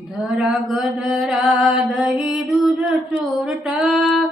धरा गधरा दही दूध चोरटा.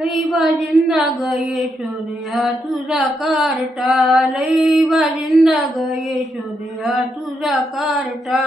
लई बाजिंदा गये यशोदया तुझा कारटा. लई बाजिंदा गये यशोदया तुझा कारटा.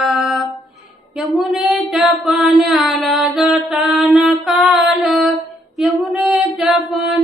यमुनेच्या पाण्याला जाताना काल यमुनेच्या पाण्या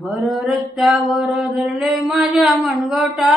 भर रस्त्यावर धरले माझ्या मनगटा.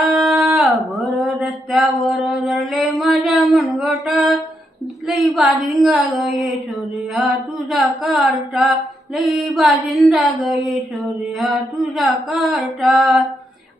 भर रस्त्यावर धरले माझ्या मनगटा. लई बाजिंगा ग यशोदया तुझा कारटा. लई बाजिंदा ग यशोदया तुझा कारटा.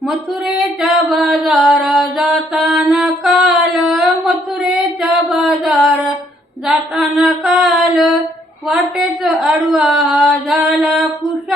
मथुरेच्या बाजार जाताना काल मथुरेच्या बाजार जाताना काल. वाटेच अडवा झाला पुष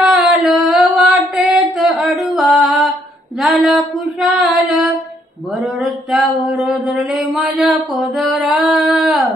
अडवा झाला कुशाल. बर रस्त्यावर धरले माझ्या पदरा.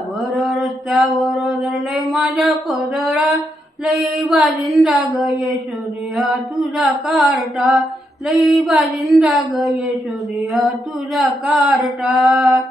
बर रस्त्यावर धरले माझ्या पदरा. लई बाजिंदा ग यशोदया तुझा कारटा. लई बाजिंदा ग यशोदया तुझा कारटा.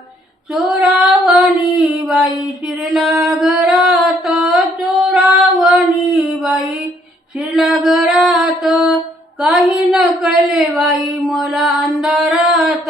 चोरावणी बाई शिरला घरात. चोरावणी बाई शिरला घरात. काही कळले बाई मला अंधारात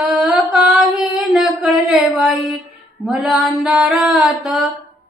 काही न कळले बाई. मला अंधारात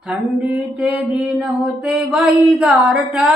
थंडीचे दिन होते बाई गारठा.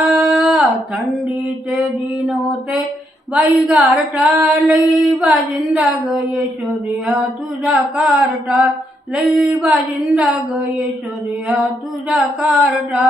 थंडीचे दिन होते बाई गारठा. लई बाजिंदा ग तुझा कारटा लई बाजिंदा ग तुझा कारटा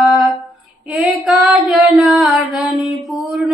एका जनार्दनी पूर्ण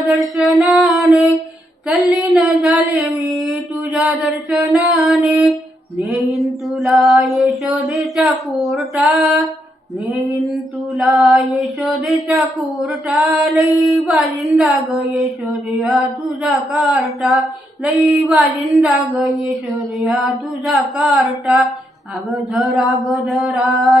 दर्शनाने तल्लीन झाले मी तुझ्या दर्शनाने. नेईन तुला यशोदेचा कोरटा नेईन तुला यशोदेचा कोरटा लई बाजिंदा ग यशोदया तुझा कारटा. लई बाजिंदा ग यशोदया तुझा कारटा. अग धरा ग धरा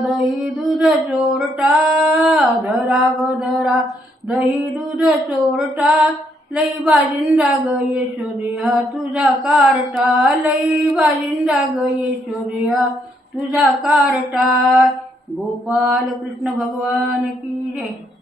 दही दूध चोरटा. दही दूध चोरटा लई बाजिंदा ग यशोदया तुझा कारटा लई बाजिंदा ग यशोदया तुझा कारटा. गोपाल कृष्ण भगवान की जय.